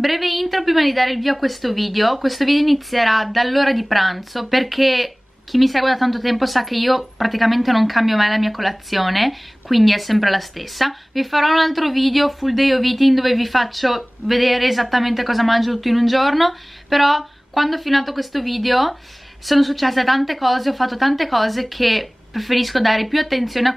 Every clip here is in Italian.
Breve intro prima di dare il via a questo video, questo video inizierà dall'ora di pranzo perché chi mi segue da tanto tempo sa che io praticamente non cambio mai la mia colazione, quindi è sempre la stessa. Vi farò un altro video full day of eating dove vi faccio vedere esattamente cosa mangio tutto in un giorno, però quando ho finito questo video sono successe tante cose, ho fatto tante cose che preferisco dare più attenzione a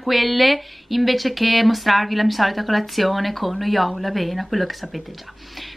quelle invece che mostrarvi la mia solita colazione con lo yo, l'avena, quello che sapete già.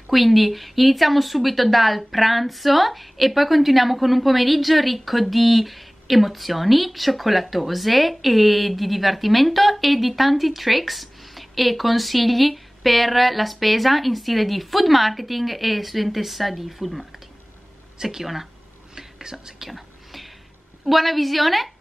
Quindi iniziamo subito dal pranzo e poi continuiamo con un pomeriggio ricco di emozioni cioccolatose e di divertimento e di tanti tricks e consigli per la spesa in stile di food marketing e studentessa di food marketing. Secchiona che sono secchiona. Buona visione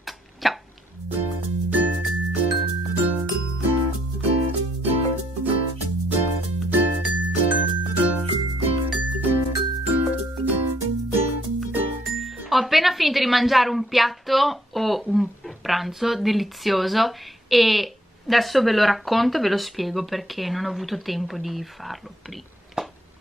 Ho appena finito di mangiare un piatto o un pranzo delizioso e adesso ve lo racconto e ve lo spiego perché non ho avuto tempo di farlo prima.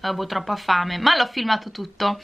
Avevo troppa fame, ma l'ho filmato tutto.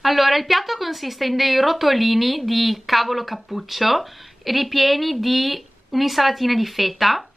Allora, il piatto consiste in dei rotolini di cavolo cappuccio ripieni di un'insalatina di feta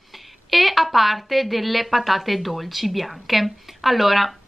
e a parte delle patate dolci bianche. Allora,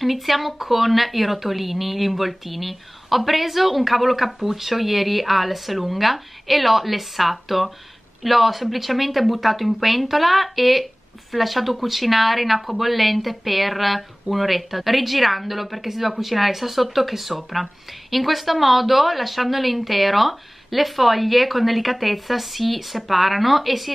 iniziamo con i rotolini, gli involtini. Ho preso un cavolo cappuccio ieri all'Esselunga e l'ho lessato. L'ho semplicemente buttato in pentola e lasciato cucinare in acqua bollente per un'oretta rigirandolo perché si deve cucinare sia sotto che sopra in questo modo lasciandolo intero le foglie con delicatezza si separano e si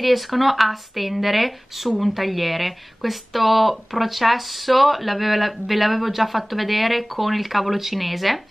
riescono a stendere su un tagliere. Questo processo ve l'avevo già fatto vedere con il cavolo cinese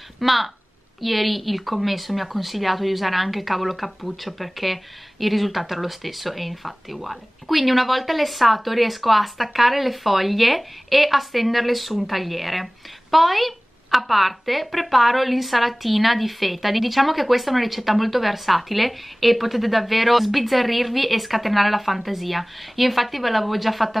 ma ieri il commesso mi ha consigliato di usare anche il cavolo cappuccio perché il risultato era lo stesso e infatti uguale. Quindi una volta lessato riesco a staccare le foglie e a stenderle su un tagliere. Poi a parte preparo l'insalatina di feta. Diciamo che questa è una ricetta molto versatile e potete davvero sbizzarrirvi e scatenare la fantasia. Io infatti ve l'avevo già fatta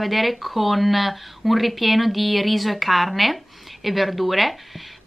vedere con un ripieno di riso e carne e verdure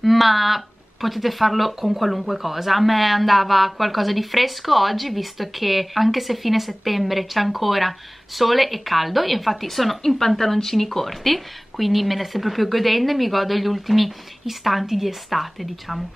ma potete farlo con qualunque cosa. A me andava qualcosa di fresco oggi visto che anche se fine settembre c'è ancora sole e caldo io infatti sono in pantaloncini corti quindi me ne sto proprio godendo e mi godo gli ultimi istanti di estate diciamo.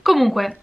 Comunque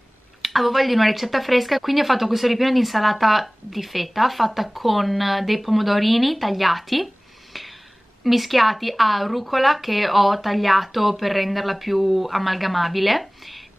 avevo voglia di una ricetta fresca quindi ho fatto questo ripieno di insalata di feta fatta con dei pomodorini tagliati mischiati a rucola che ho tagliato per renderla più amalgamabile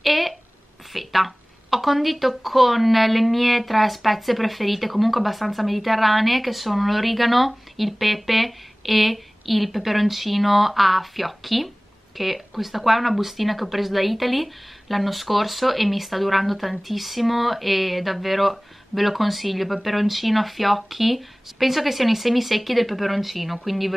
e feta. Ho condito con le mie tre spezie preferite comunque abbastanza mediterranee che sono l'origano, il pepe e il peperoncino a fiocchi che questa qua è una bustina che ho preso da Italy l'anno scorso e mi sta durando tantissimo e davvero ve lo consiglio, peperoncino a fiocchi penso che siano i semi secchi del peperoncino quindi ve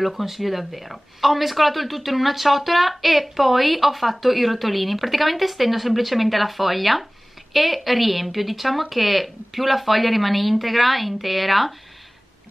lo consiglio davvero. Ho mescolato il tutto in una ciotola e poi ho fatto i rotolini. Praticamente stendo semplicemente la foglia e riempio. Diciamo che più la foglia rimane integra, intera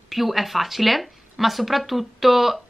più è facile ma soprattutto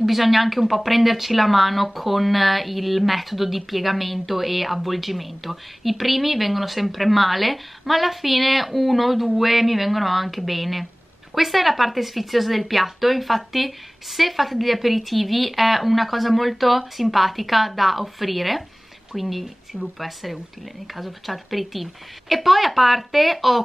bisogna anche un po' prenderci la mano con il metodo di piegamento e avvolgimento. I primi vengono sempre male ma alla fine uno o due mi vengono anche bene. Questa è la parte sfiziosa del piatto, infatti se fate degli aperitivi è una cosa molto simpatica da offrire quindi si può essere utile nel caso facciate aperitivi e poi a parte ho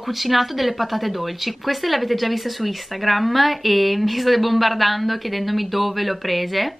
cucinato delle patate dolci. Queste le avete già viste su Instagram e mi state bombardando chiedendomi dove le ho prese.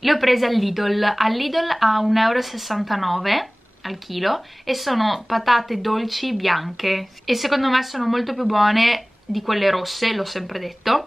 Le ho prese all'Idol all'Idol a 1,69€ al chilo e sono patate dolci bianche. E secondo me sono molto più buone di quelle rosse, l'ho sempre detto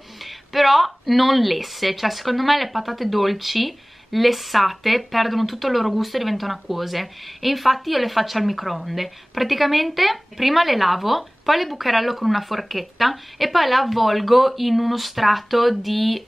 però non lesse, cioè secondo me le patate dolci lessate perdono tutto il loro gusto e diventano acquose. E infatti io le faccio al microonde. Praticamente prima le lavo poi le bucherello con una forchetta e poi le avvolgo in uno strato di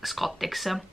Scottex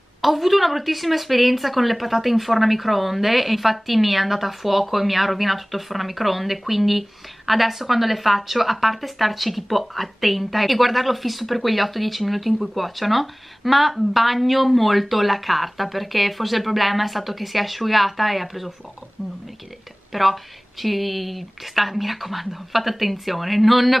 Ho avuto una bruttissima esperienza con le patate in forno a microonde e infatti mi è andata a fuoco e mi ha rovinato tutto il forno a microonde quindi adesso quando le faccio, a parte starci tipo attenta e guardarlo fisso per quegli 8-10 minuti in cui cuociono ma bagno molto la carta perché forse il problema è stato che si è asciugata e ha preso fuoco, non me ne chiedete però ci sta, mi raccomando, fate attenzione, non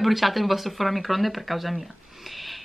bruciate il vostro forno a microonde per causa mia.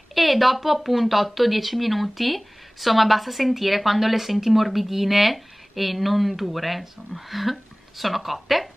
E dopo appunto 8-10 minuti insomma basta sentire quando le senti morbidine e non dure insomma. Sono cotte.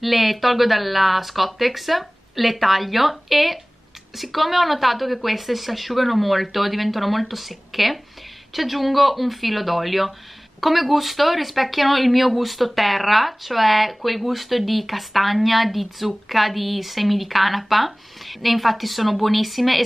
Le tolgo dalla Scottex le taglio e siccome ho notato che queste si asciugano molto diventano molto secche ci aggiungo un filo d'olio. Come gusto rispecchiano il mio gusto terra, cioè quel gusto di castagna, di zucca, di semi di canapa. E infatti sono buonissime e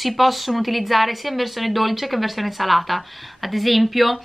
si possono utilizzare sia in versione dolce che in versione salata. Ad esempio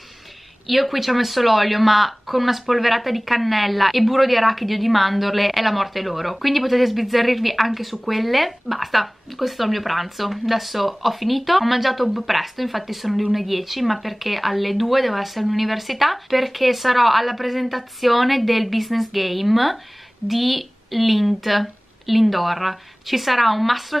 io qui ci ho messo l'olio ma con una spolverata di cannella e burro di arachidi o di mandorle è la morte loro. Quindi potete sbizzarrirvi anche su quelle. Basta, questo è il mio pranzo. Adesso ho finito, ho mangiato un po' presto infatti sono le 1.10 ma perché alle 2 devo essere all'università perché sarò alla presentazione del business game di Lint l'indoor ci sarà un mastro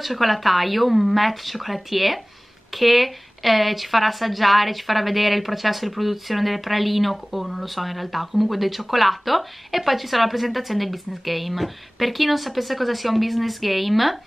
cioccolataio, un Matt Chocolatier che eh, ci farà assaggiare, ci farà vedere il processo di produzione delle praline o, o non lo so in realtà, comunque del cioccolato e poi ci sarà la presentazione del business game. Per chi non sapesse cosa sia un business game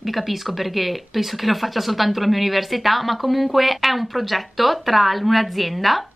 vi capisco perché penso che lo faccia soltanto la mia università, ma comunque è un progetto tra un'azienda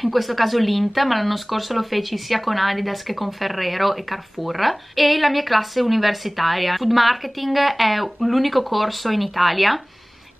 in questo caso l'Int, ma l'anno scorso lo feci sia con Adidas che con Ferrero e Carrefour, e la mia classe universitaria. Food Marketing è l'unico corso in Italia.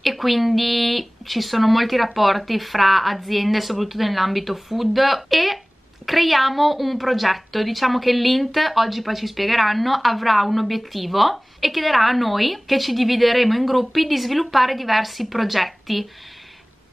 E quindi ci sono molti rapporti fra aziende, soprattutto nell'ambito food, e creiamo un progetto, diciamo che l'Int, oggi poi ci spiegheranno, avrà un obiettivo e chiederà a noi, che ci divideremo in gruppi, di sviluppare diversi progetti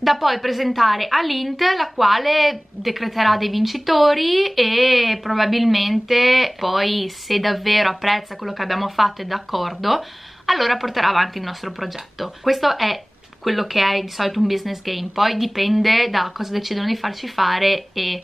da poi presentare all'Int la quale decreterà dei vincitori e probabilmente poi se davvero apprezza quello che abbiamo fatto e d'accordo allora porterà avanti il nostro progetto. Questo è quello che è di solito un business game poi dipende da cosa decidono di farci fare e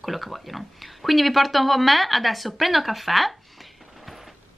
quello che vogliono. Quindi vi porto con me adesso prendo caffè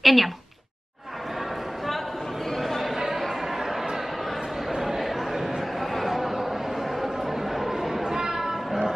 e andiamo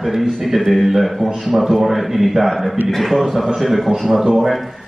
caratteristiche del consumatore in Italia, quindi che cosa sta facendo il consumatore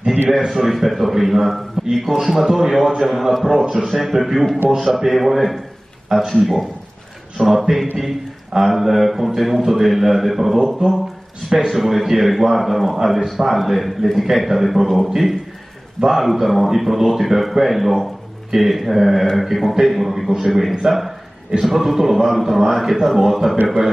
di diverso rispetto a prima. I consumatori oggi hanno un approccio sempre più consapevole al cibo, sono attenti al contenuto del, del prodotto, spesso e volentieri guardano alle spalle l'etichetta dei prodotti, valutano i prodotti per quello che, eh, che contengono di conseguenza e soprattutto lo valutano anche talvolta per quella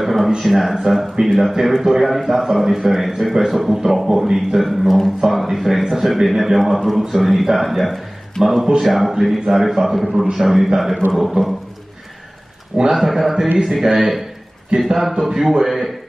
che è una vicinanza, quindi la territorialità fa la differenza e questo purtroppo l'IT non fa la differenza, sebbene abbiamo una produzione in Italia, ma non possiamo clemizzare il fatto che produciamo in Italia il prodotto. Un'altra caratteristica è che tanto più è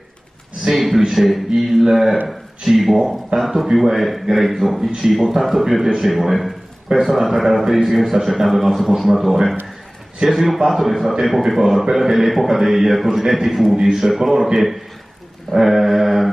semplice il cibo, tanto più è grezzo il cibo, tanto più è piacevole. Questa è un'altra caratteristica che sta cercando il nostro consumatore si è sviluppato nel frattempo che cosa? Quella che è l'epoca dei eh, cosiddetti foodies, coloro che eh,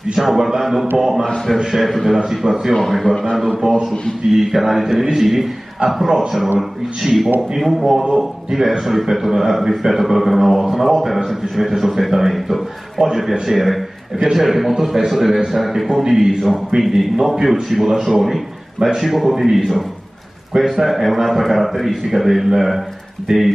diciamo guardando un po' Masterchef della situazione, guardando un po' su tutti i canali televisivi, approcciano il cibo in un modo diverso rispetto rispetto a quello che era una volta. Una volta era semplicemente sostentamento, oggi è piacere, è piacere che molto spesso deve essere anche condiviso, quindi non più il cibo da soli, ma il cibo condiviso. Questa è un'altra caratteristica del, dei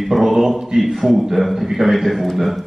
prodotti food, tipicamente food?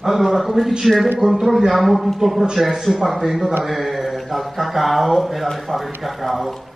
Allora, come dicevo, controlliamo tutto il processo partendo dalle, dal cacao e dalle fave di cacao.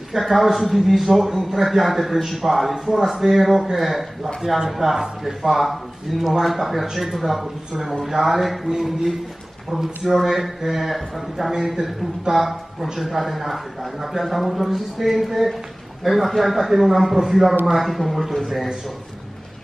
Il cacao è suddiviso in tre piante principali, il forastero che è la pianta che fa il 90% della produzione mondiale, quindi produzione che è praticamente tutta concentrata in Africa, è una pianta molto resistente, è una pianta che non ha un profilo aromatico molto intenso.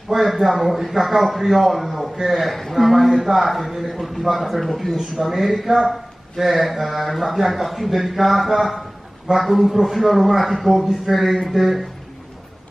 Poi abbiamo il cacao criollo che è una varietà che viene coltivata per lo più in Sud America, che è eh, una pianta più delicata ma con un profilo aromatico differente,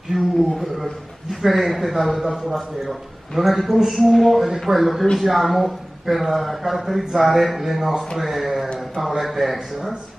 più, eh, differente dal, dal forastero. non è di consumo ed è quello che usiamo per caratterizzare le nostre tavolette excellence.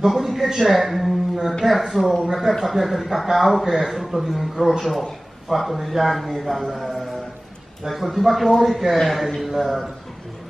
Dopodiché c'è un terzo, una terza pianta di cacao che è frutto di un incrocio fatto negli anni dal, dai coltivatori che è il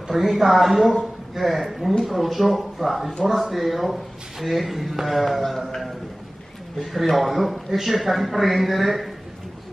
trinitario che è un incrocio fra il forastero e il, il criollo e cerca di prendere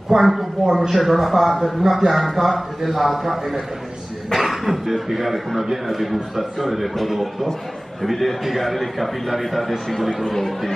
quanto buono c'è da una parte di una pianta e dell'altra e metterle insieme. Deve spiegare come avviene la degustazione del prodotto e vi spiegare le capillarità dei singoli prodotti.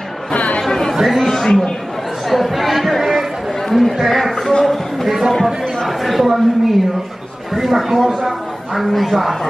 Benissimo, scoprite un terzo e dopo aver fatto l'alluminio, prima cosa annusata,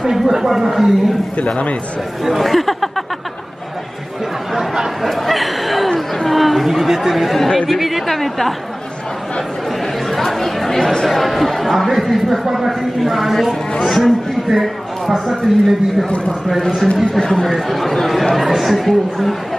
quei due quadratini. Te l'hanno messa. E dividete E dividete a metà. avete i due quadratini in mano, sentite, passategli le dita col pastello, sentite come è secoso,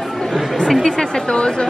Senti se è setoso.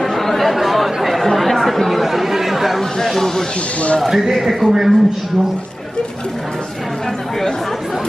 vedete come è lucido.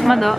Madò.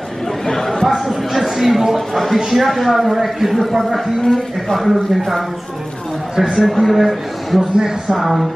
Passo successivo, avvicinate all'orecchio i due quadratini e fatelo diventare un suono, per sentire lo snack sound.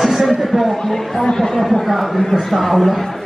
Si sente poco, fa un po' troppo caldo in quest'aula.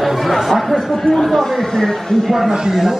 A questo punto avete un quadratino,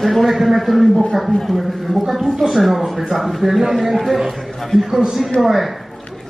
se volete metterlo in bocca tutto mettete in bocca tutto, se no lo spezzate ulteriormente. Il consiglio è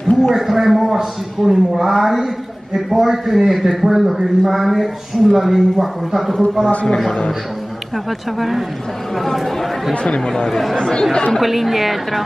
2-3 morsi con i molari e poi tenete quello che rimane sulla lingua a contatto col palato e lasciatelo sciogliere. La faccio fare? Non sono i molari. Con quelli indietro.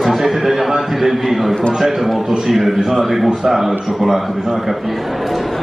Se siete degli amanti del vino, il concetto è molto simile, bisogna degustarlo il cioccolato, bisogna capire.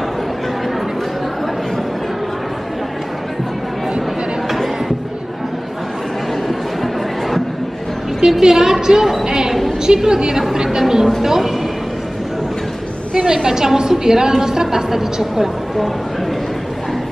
Temperaggio è un ciclo di raffreddamento che noi facciamo subire alla nostra pasta di cioccolato.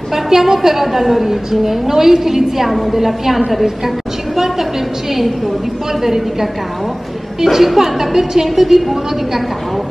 Partiamo però dall'origine. Noi utilizziamo della pianta del cacao 50% di polvere di cacao e il 50% di burro di cacao.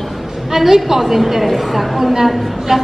A noi cosa interessa con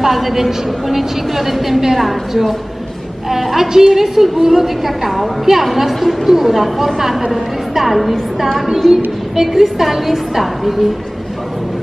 fase del con il ciclo del temperaggio? Eh, agire sul burro di cacao che ha una struttura formata da cristalli stabili e cristalli instabili.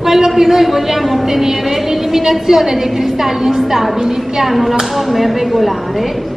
Quello che noi vogliamo ottenere è l'eliminazione dei cristalli instabili che hanno la forma irregolare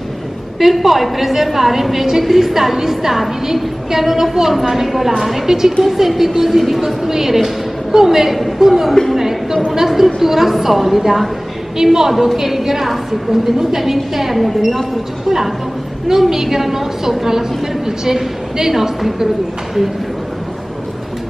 per poi preservare invece cristalli stabili che hanno una forma regolare che ci consente così di costruire come, come un muretto una struttura solida in modo che i grassi contenuti all'interno del nostro cioccolato non migrano sopra la superficie dei nostri prodotti.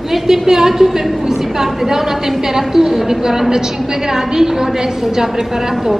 Nel temperaggio per cui si parte da una temperatura di 45 gradi, io adesso ho già preparato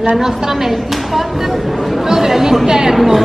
la nostra melting pot dove all'interno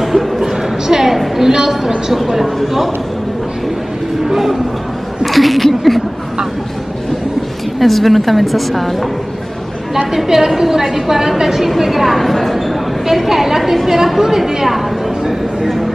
c'è il nostro cioccolato È svenuta mezza sala. La temperatura è di 45 gradi perché è la temperatura ideale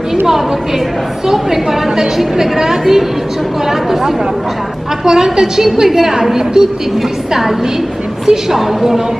in modo che sopra i 45 gradi il cioccolato si brucia. A 45 gradi tutti i cristalli si sciolgono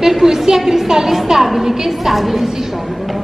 per cui sia cristalli stabili che instabili si sciolgono.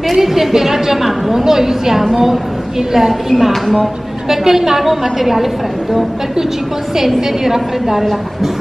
Per il temperaggio a mano noi usiamo il, il marmo perché il marmo è un materiale freddo per cui ci consente di raffreddare la pasta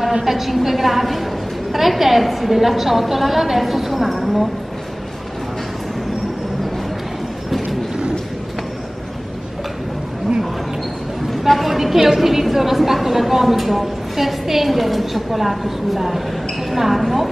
45 gradi, tre terzi della ciotola la verso su marmo. Dopodiché utilizzo una scatola a gomito per stendere il cioccolato sul marmo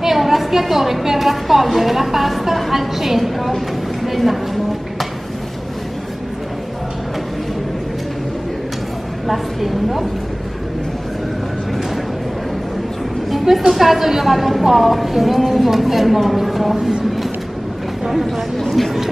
e un raschiatore per raccogliere la pasta al centro del marmo. La stendo. Questo caso io vado un po' a occhio, non uso un termometro.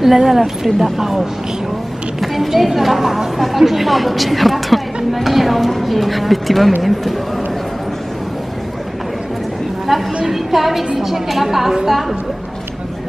Lei la raffredda a occhio. Stendendo la pasta faccio in modo che si Certo. raffreddi in maniera omogenea. Effettivamente. La fluidità mi dice che la pasta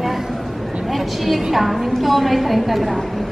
è, circa intorno ai 30 gradi.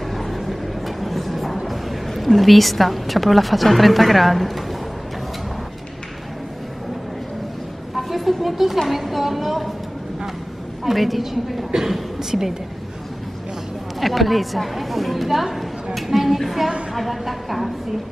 vista, c'è proprio la faccia a 30 gradi. Punto siamo intorno ai Vedi? 25 gradi. Si vede. È palese. È fluida, ma inizia ad attaccarsi.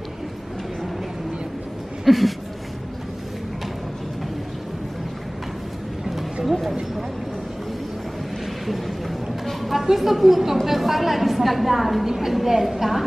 A questo punto per farla riscaldare di quel delta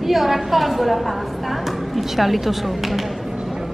io raccolgo la pasta Il cialito sopra.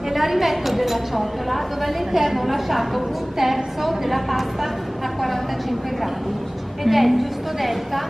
E la rimetto nella ciotola dove all'interno ho lasciato un terzo della pasta a 45 gradi ed è il giusto delta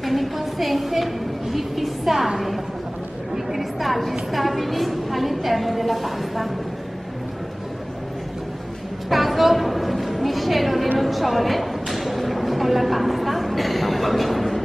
che mi consente di fissare i cristalli stabili all'interno della pasta. In caso miscelo le nocciole con la pasta.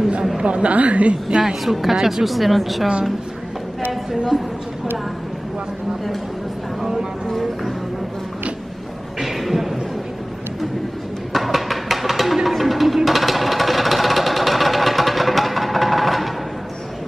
Abbonda un po', dai. Dai, su ste nocciole. verso il nostro cioccolato all'interno dello stavo.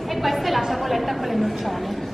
E questa è la savoletta con le nocciole.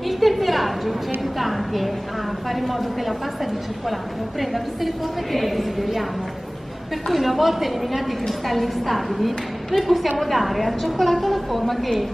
Il temperaggio ci aiuta anche a fare in modo che la pasta di cioccolato prenda tutte le forme che noi desideriamo. Per cui una volta eliminati i cristalli instabili, noi possiamo dare al cioccolato la forma che,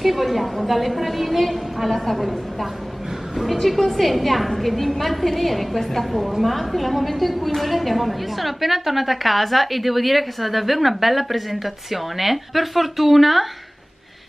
che vogliamo, dalle praline alla tavoletta. E ci consente anche di mantenere questa forma nel momento in cui noi la andiamo a Io mangiare. sono appena tornata a casa e devo dire che è stata davvero una bella presentazione. Per fortuna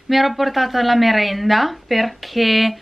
mi ero portata la merenda perché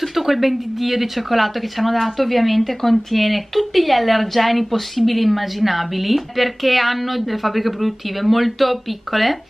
tutto quel ben di Dio di cioccolato che ci hanno dato ovviamente contiene tutti gli allergeni possibili e immaginabili perché hanno delle fabbriche produttive molto piccole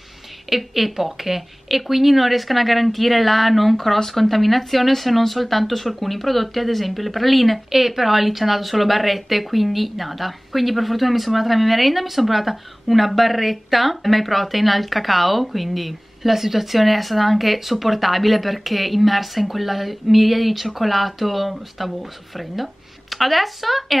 e, e poche e quindi non riescono a garantire la non cross contaminazione se non soltanto su alcuni prodotti ad esempio le praline. E però lì ci hanno dato solo barrette quindi nada. Quindi per fortuna mi sono portata la mia merenda mi sono portata una barretta My Protein al cacao quindi la situazione è stata anche sopportabile perché immersa in quella miriade di cioccolato stavo soffrendo. Adesso è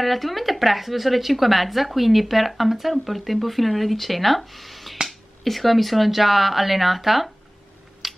relativamente presto, sono le 5 e mezza quindi per ammazzare un po' il tempo fino all'ora di cena e siccome mi sono già allenata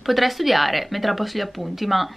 potrei studiare, mettere a posto gli appunti ma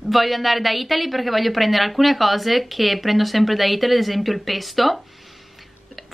voglio andare da Italy perché voglio prendere alcune cose che prendo sempre da Italy ad esempio il pesto.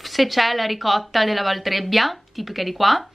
Se c'è la ricotta della Valtrebbia tipica di qua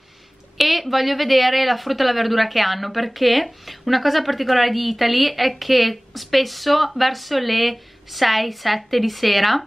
e voglio vedere la frutta e la verdura che hanno perché una cosa particolare di Italy è che spesso verso le 6-7 di sera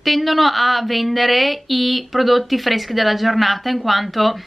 tendono a vendere i prodotti freschi della giornata in quanto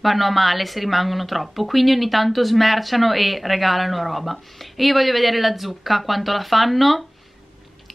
vanno a male se rimangono troppo. Quindi ogni tanto smerciano e regalano roba. E io voglio vedere la zucca quanto la fanno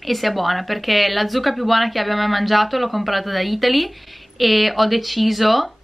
e se è buona perché la zucca più buona che abbia mai mangiato l'ho comprata da Italy e ho deciso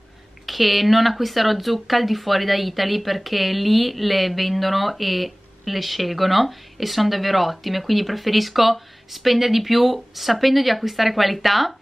che non acquisterò zucca al di fuori da Italy perché lì le vendono e le scelgono e sono davvero ottime. Quindi preferisco spendere di più sapendo di acquistare qualità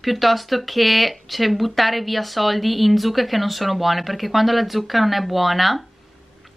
piuttosto che cioè, buttare via soldi in zucche che non sono buone perché quando la zucca non è buona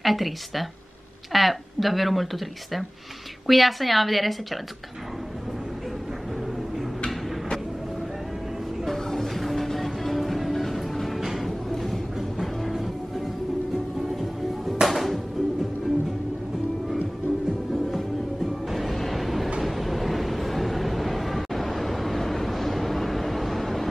è triste. È davvero molto triste. Quindi adesso andiamo a vedere se c'è la zucca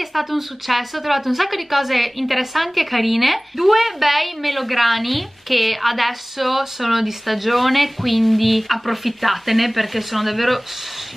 è stato un successo, ho trovato un sacco di cose interessanti e carine. Due bei melograni che adesso sono di stagione, quindi approfittatene perché sono davvero...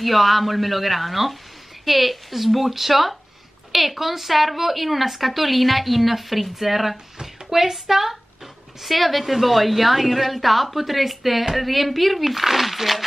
io amo il melograno. E sbuccio e conservo in una scatolina in freezer. Questa, se avete voglia, in realtà potreste riempirvi il freezer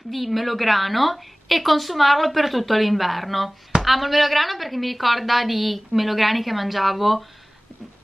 di melograno e consumarlo per tutto l'inverno. Amo il melograno perché mi ricorda di melograni che mangiavo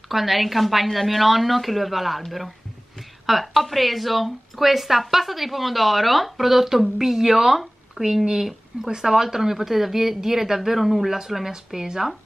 quando ero in campagna da mio nonno che lui aveva l'albero. Vabbè, ho preso questa pasta di pomodoro, prodotto bio, quindi questa volta non mi potete dire davvero nulla sulla mia spesa.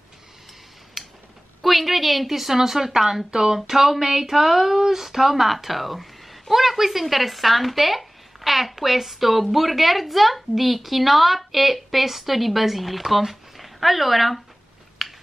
Qui ingredienti sono soltanto tomatoes, tomato. Un acquisto interessante è questo burgers di quinoa e pesto di basilico allora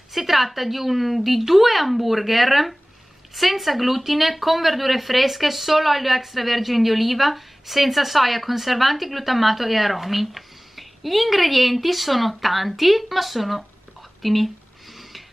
si tratta di, un, di due hamburger senza glutine, con verdure fresche, solo olio extravergine di oliva, senza soia, conservanti, glutamato e aromi. Gli ingredienti sono tanti, ma sono ottimi.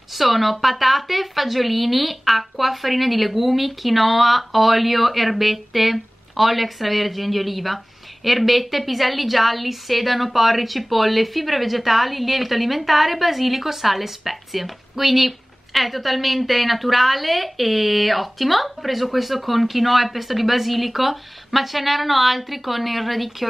Sono patate, fagiolini, acqua, farina di legumi, quinoa, olio, erbette, olio extravergine di oliva, erbette, piselli gialli, sedano, porri, cipolle, fibre vegetali, lievito alimentare, basilico, sale e spezie. Quindi è totalmente naturale e ottimo. Ho preso questo con quinoa e pesto di basilico ma ce n'erano altri con il radicchio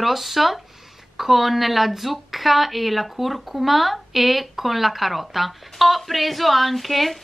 rosso con la zucca e la curcuma e con la carota. Ho preso anche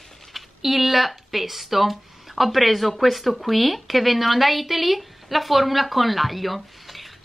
il pesto. Ho preso questo qui che vendono da Italy la formula con l'aglio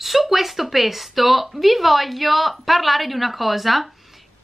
su questo pesto vi voglio parlare di una cosa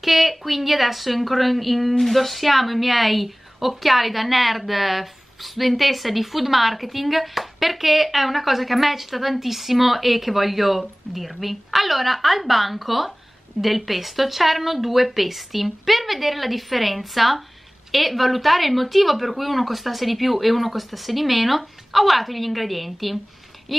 che quindi adesso indossiamo i miei occhiali da nerd studentessa di food marketing perché è una cosa che a me eccita tantissimo e che voglio dirvi. Allora, al banco del pesto c'erano due pesti. Per vedere la differenza e valutare il motivo per cui uno costasse di più e uno costasse di meno, ho guardato gli ingredienti. Gli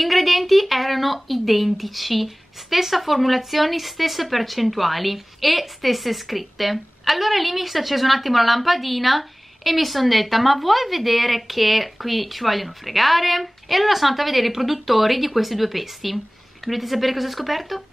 ingredienti erano identici, stessa formulazione, stesse percentuali e stesse scritte. Allora lì mi si è accesa un attimo la lampadina e mi sono detta ma vuoi vedere che qui ci vogliono fregare? E allora sono andata a vedere i produttori di questi due pesti. Volete sapere cosa ho scoperto?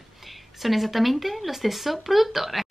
Sono esattamente lo stesso produttore.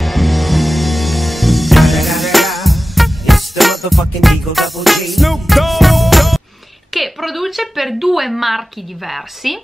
Che produce per due marchi diversi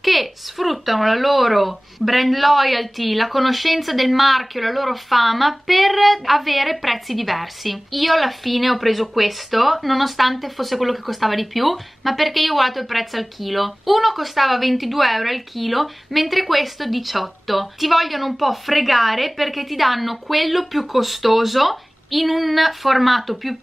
che sfruttano la loro brand loyalty, la conoscenza del marchio, la loro fama per avere prezzi diversi. Io alla fine ho preso questo, nonostante fosse quello che costava di più, ma perché io ho guardato il prezzo al chilo. Uno costava 22 euro al chilo, mentre questo 18. Ti vogliono un po' fregare perché ti danno quello più costoso in un formato più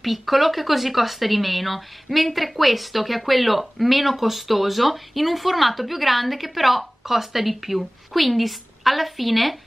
piccolo che così costa di meno mentre questo che è quello meno costoso in un formato più grande che però costa di più. Quindi alla fine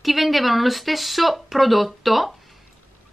ti vendevano lo stesso prodotto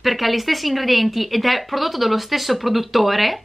perché ha gli stessi ingredienti ed è prodotto dallo stesso produttore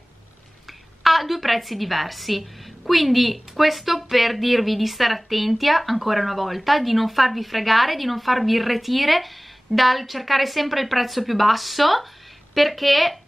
a due prezzi diversi. Quindi questo per dirvi di stare attenti ancora una volta di non farvi fregare, di non farvi irretire dal cercare sempre il prezzo più basso perché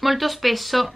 molto spesso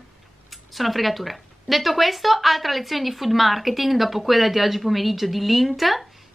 sono fregature. Detto questo, altra lezione di food marketing dopo quella di oggi pomeriggio di Lint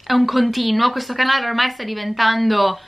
è un continuo, questo canale ormai sta diventando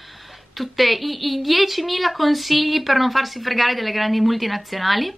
tutti i, i 10.000 consigli per non farsi fregare delle grandi multinazionali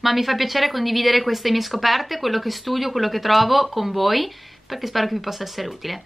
ma mi fa piacere condividere queste mie scoperte, quello che studio, quello che trovo con voi perché spero che vi possa essere utile.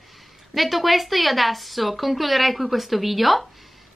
Detto questo io adesso concluderei qui questo video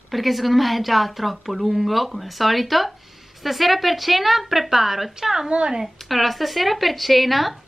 perché secondo me è già troppo lungo come al solito. Stasera per cena preparo, ciao amore. Allora stasera per cena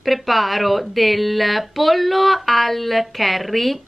preparo del pollo al curry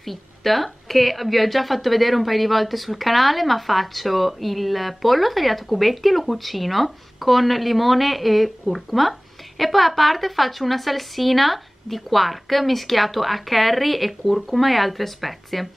fit che vi ho già fatto vedere un paio di volte sul canale ma faccio il pollo tagliato a cubetti e lo cucino con limone e curcuma. E poi a parte faccio una salsina di quark mischiato a curry e curcuma e altre spezie.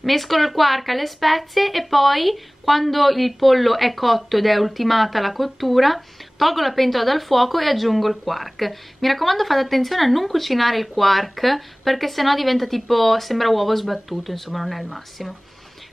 Mescolo il quark alle spezie e poi quando il pollo è cotto ed è ultimata la cottura tolgo la pentola dal fuoco e aggiungo il quark. Mi raccomando fate attenzione a non cucinare il quark perché sennò diventa tipo sembra uovo sbattuto insomma non è il massimo.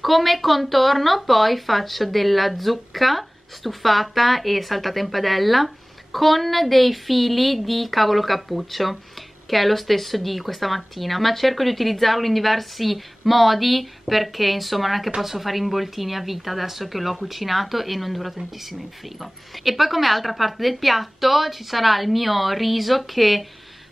Come contorno poi faccio della zucca stufata e saltata in padella con dei fili di cavolo cappuccio che è lo stesso di questa mattina ma cerco di utilizzarlo in diversi modi perché insomma non è che posso fare involtini a vita adesso che l'ho cucinato e non dura tantissimo in frigo. E poi come altra parte del piatto ci sarà il mio riso che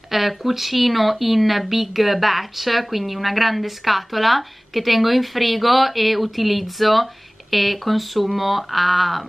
eh, cucino in big batch quindi una grande scatola che tengo in frigo e utilizzo e consumo a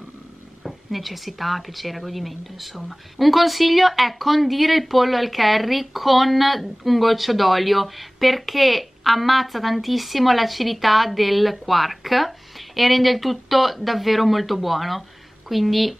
necessità, piacere, godimento, insomma. Un consiglio è condire il pollo al curry con un goccio d'olio perché ammazza tantissimo l'acidità del quark e rende il tutto davvero molto buono. Quindi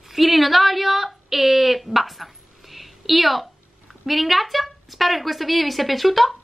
filino d'olio e basta. Io vi ringrazio, spero che questo video vi sia piaciuto